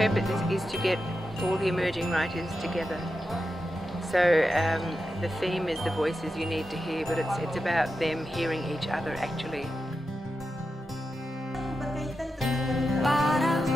the emerging writers together. So um, the theme is the voices you need to hear, but it's it's about them hearing each other actually.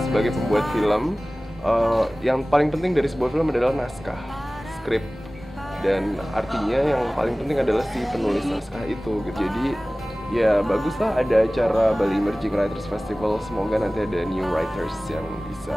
Sebagai pembuat film, uh, yang paling penting dari sebuah film adalah naskah, skrip, dan artinya yang paling penting adalah si penulis naskah itu. Jadi ya bagus lah ada acara Bali Emerging Writers Festival. Semoga nanti ada new writers yang bisa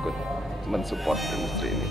ikut mensupport industri ini.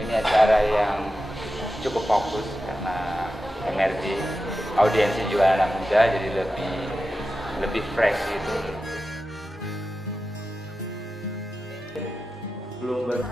Ini acara yang cukup fokus karena energi audiensi juga anak muda jadi lebih lebih fresh gitu. Belum ber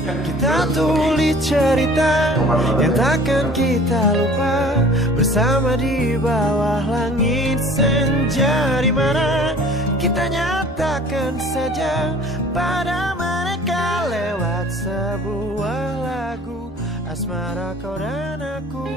Kita tulis cerita yang takkan kita lupa Bersama di bawah langit senja di mana Kita nyatakan saja pada mereka lewat sebuah lagu Asmara kau dan aku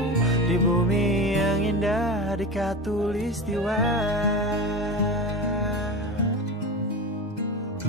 di bumi yang indah di katulistiwa.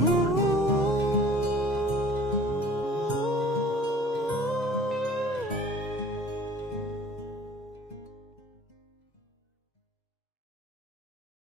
Uh.